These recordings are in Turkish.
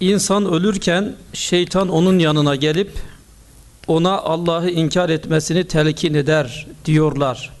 İnsan ölürken şeytan onun yanına gelip ona Allah'ı inkar etmesini telkin eder diyorlar.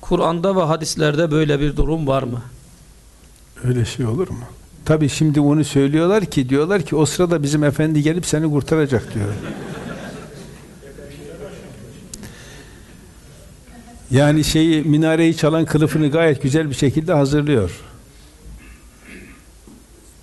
Kur'an'da ve hadislerde böyle bir durum var mı? Öyle şey olur mu? Tabi şimdi onu söylüyorlar ki diyorlar ki o sırada bizim efendi gelip seni kurtaracak diyor. Yani şeyi minareyi çalan kılıfını gayet güzel bir şekilde hazırlıyor.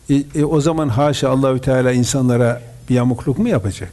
E, e, o zaman haşa Allahü Teala insanlara bir yamukluk mu yapacak?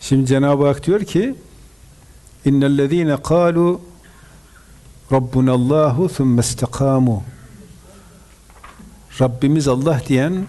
Şimdi Cenab-ı Hak diyor ki innellezine kalu Rabbunallahu thumme istakamu Rabbimiz Allah diyen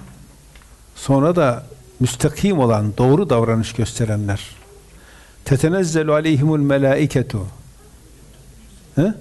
sonra da müstakim olan doğru davranış gösterenler. Tetenezzelu aleyhimul melaiketu He?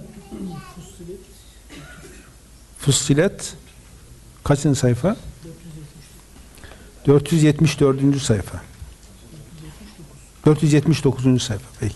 Fussilet kaçıncı sayfa? 474. sayfa 479. sayfa peki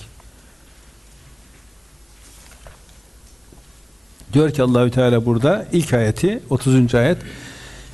Diyor ki Allahü Teala burada ilk ayeti 30. ayet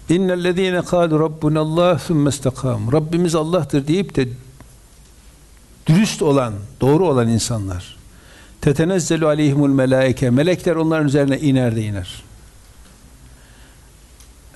İnnellezîne kâlu rabbunallah sümme istekâm Rabbimiz Allah'tır deyip de dürüst olan, doğru olan insanlar tetenezzelu aleyhimul melaike melekler onların üzerine iner de iner.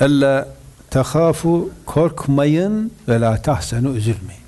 Ella tehafu korkmayın ve la tahsenu üzülmeyin.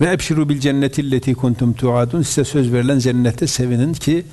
Ve ebşiru bil cennetilleti kuntum tuadun size söz verilen cennette sevinin ki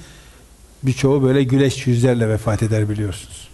birçoğu böyle güleç yüzlerle vefat eder biliyorsunuz.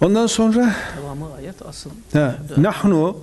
Ondan sonra Devamı ayet asıl. ha, nahnu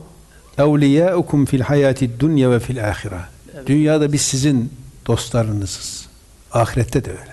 evliyaukum fil hayati dunya ve fil ahire. Evet. Dünyada biz sizin dostlarınızız. Ahirette de öyle.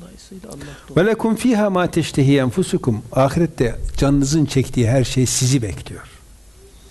Dolayısıyla Allah Ve lekum fiha ma teştehi enfusukum. Ahirette canınızın çektiği her şey sizi bekliyor.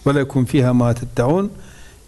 Ve lekum fiha ma teddaun.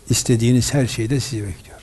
İstediğiniz her şey de sizi bekliyor.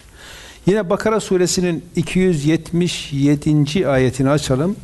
Yine Bakara suresinin 277. ayetini açalım.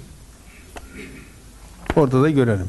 Orada da görelim.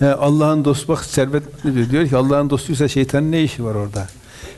Allah'ın dostu bak servet? Diyor ki Allah'ın dostuysa şeytanın ne işi var orada?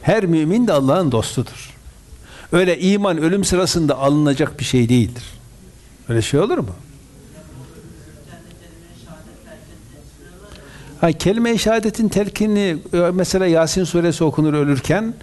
Her mümin de Allah'ın dostudur. Öyle iman ölüm sırasında alınacak bir şey değildir. Öyle şey olur mu? Ha, kelime-i şehadetin telkini e, mesela Yasin suresi okunur ölürken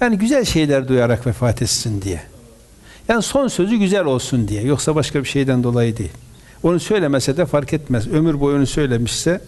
yani güzel şeyler duyarak vefat etsin diye. Yani son sözü güzel olsun diye. Yoksa başka bir şeyden dolayı değil. Onu söylemese de fark etmez. Ömür boyu söylemişse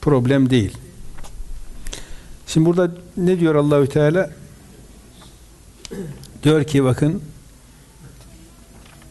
problem değil. Şimdi burada ne diyor Allahü Teala? Diyor ki bakın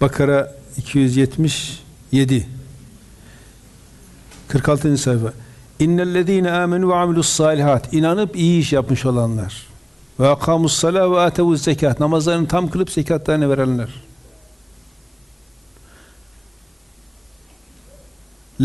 Bakara 277 46. sayfa İnnellezîne âmenû ve amilus salihat inanıp iyi iş yapmış olanlar ve akamus salâ ve atevuz zekat namazlarını tam kılıp zekatlarını verenler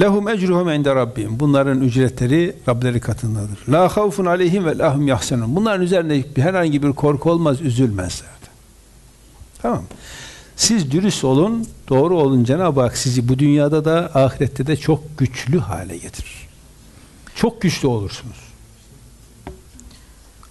Lehum ecruhum inde rabbim. Bunların ücretleri Rableri katındadır. La havfun aleyhim ve lahum yahsenun. Bunların üzerinde herhangi bir korku olmaz, üzülmezler. Tamam. Siz dürüst olun, doğru olun. Cenab-ı Hak sizi bu dünyada da ahirette de çok güçlü hale getirir. Çok güçlü olursunuz.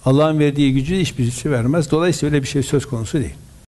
Allah'ın verdiği gücü hiçbirisi vermez. Dolayısıyla öyle bir şey söz konusu değil.